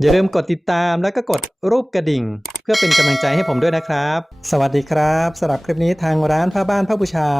อย่าลืมกดติดตามแล้วก็กดรูปกระดิ่ง พื่อเป็นกำลังใจให้ผมด้วยนะครับ สวัสดีครับสำหรับคลิปนี้ทางร้านผ้าบ้านผ้าบูชา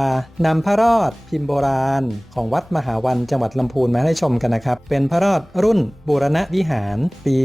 นำพระรอดพิมพ์โบราณ ของวัดมหาวันจังหวัดลำพูนมาให้ชมกันนะครับ เป็นพระรอดรุ่นบูรณะวิหารปี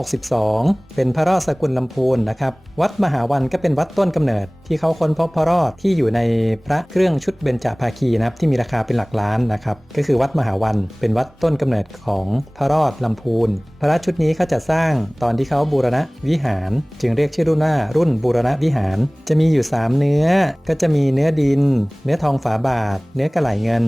2562 เป็นพระรอดสกุลลำพูนนะครับ วัดมหาวันก็เป็นวัดต้นกำเนิด ที่เขาค้นพบพระรอดที่อยู่ในพระเครื่องชุดเบญจภาคีนะครับที่มีราคาเป็นหลักล้านนะครับก็คือวัดมหาวันเป็นวัดต้นกำเนิดของพระรอดลำพูน พระชุดนี้เขาจะสร้างตอนที่เขาบูรณะวิหารจึงเรียกชื่อรุ่นว่ารุ่นบูรณะวิหาร จะมีอยู่ 3 เนื้อ ก็จะมีเนื้อดิน เนื้อทองฝาบาท เนื้อกระไหลเงิน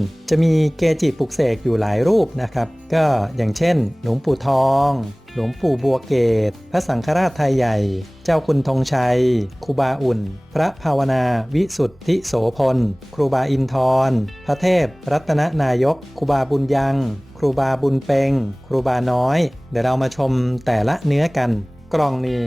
จะมีเกจิปลุกเสกอยู่หลายรูปนะครับ ก็อย่างเช่น หลวงปู่ทอง หลวงปู่บัวเกต พระสังฆราชไทยใหญ่ เจ้าคุณธงชัย ครูบาอุ่น พระภาวนาวิสุทธิโสพล ครูบาอินทร์พระเทพ รัตนนายก ครูบาบุญยังครูบาบุญเปงครูบาน้อย เดี๋ยวเรามาชมแต่ละเนื้อกัน กล่องนี้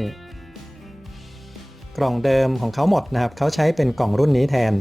กล่องเดิมของเขาหมดนะครับ เขาใช้เป็นกล่องรุ่นนี้แทน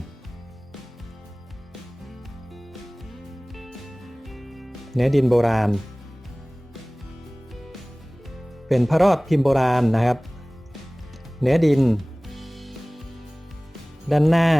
เนื้อดินโบราณ เป็นพระรอดพิมพ์โบราณนะครับ เนื้อดิน ด้านหน้า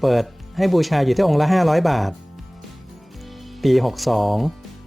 เปิดให้บูชาอยู่ที่องค์ละ 500 บาท ปี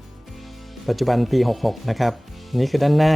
62 ปัจจุบันปี 66 นะครับ นี่คือด้านหน้า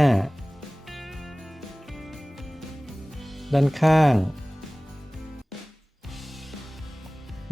ด้านข้าง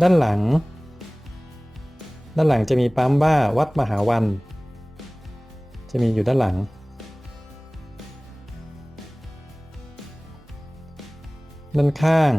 ด้านหลัง ด้านหลังจะมีปั๊มว่าวัดมหาวัน จะมีอยู่ด้านหลัง ด้านข้าง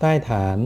ใต้ฐาน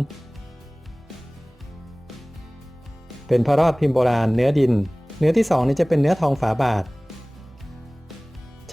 เป็นพระรอดพิมพ์โบราณเนื้อดิน เนื้อที่สองนี้จะเป็นเนื้อทองฝาบาท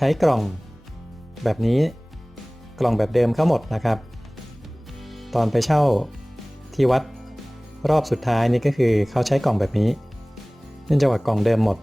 ช้กล่องแบบนี้กล่องแบบเดิมเข้าหมดนะครับ ตอนไปเช่าที่วัดรอบสุดท้ายนี่ก็คือเขาใช้กล่องแบบนี้เนื่องจากว่ากล่องเดิมหมด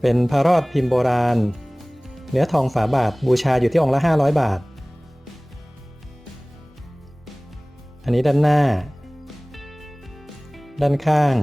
เป็นพระรอดพิมพ์โบราณ เนื้อทองฝาบาทบูชาอยู่ที่องค์ละ 500 บาท อันนี้ด้านหน้า ด้านข้าง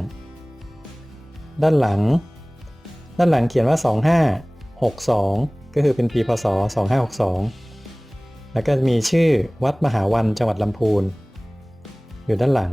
ด้านหลัง ด้านหลังเขียนว่า 2562 ก็คือเป็นปีพศ 2562 แล้วก็มีชื่อวัดมหาวันจังหวัดลำพูน อยู่ด้านหลัง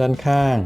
ด้านข้าง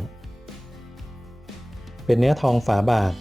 เป็นเนื้อทองฝาบาท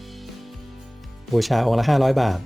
บูชาองค์ละ 500 บาท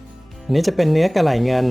อันนี้จะเป็นเนื้อกระไหลเงิน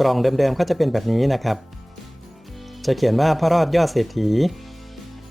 กล่องเดิมๆก็จะเป็นแบบนี้นะครับ จะเขียนว่าพระรอดยอดเศรษฐี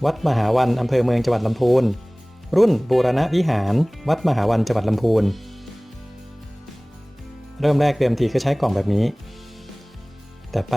วัดมหาวันอำเภอเมืองจังหวัดลำพูน รุ่นบูรณะวิหาร วัดมหาวันจังหวัดลำพูน เริ่มแรกเดิมทีก็ใช้กล่องแบบนี้ แต่ไป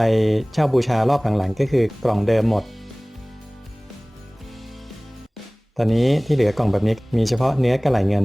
เช่าบูชารอบหลังๆก็คือกล่องเดิมหมด ตอนนี้ที่เหลือกล่องแบบนี้มีเฉพาะเนื้อกระไหลเงิน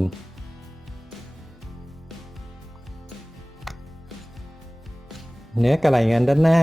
เนื้อกระไหลเงินด้านหน้า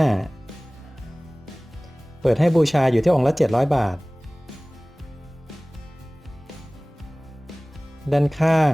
เปิดให้บูชาอยู่ที่องค์ละ 700 บาท ด้านข้าง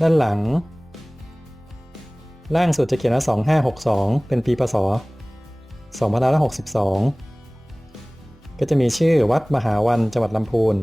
ด้านหลัง ล่างสุดจะเขียนว่า2562 เป็นปีพศ2562 ก็จะมีชื่อวัดมหาวันจังหวัดลำพูน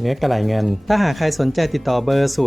เนื้อกระไหลเงิน ถ้าหากใครสนใจติดต่อเบอร์ 0942394924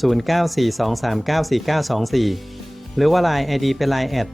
0942394924 หรือว่า Line ID เป็น Line แอด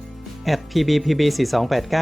@pbpb4289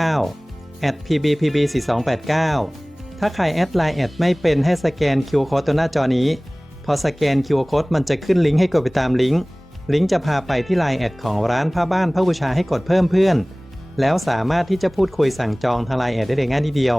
@pbpb4289 ถ้าใครแอดไลน์แอดไม่เป็นให้สแกน QR Code ตัวหน้าจอนี้ พอสแกน QR Code มันจะขึ้นลิงก์ให้กดไปตามลิงก์ ลิงก์จะพาไปที่ Line แอดของร้านผ้าบ้านผ้าบูชาให้กดเพิ่มเพื่อน แล้วสามารถที่จะพูดคุยสั่งจองทาง Line แอดได้เลยง่ายทีเดียว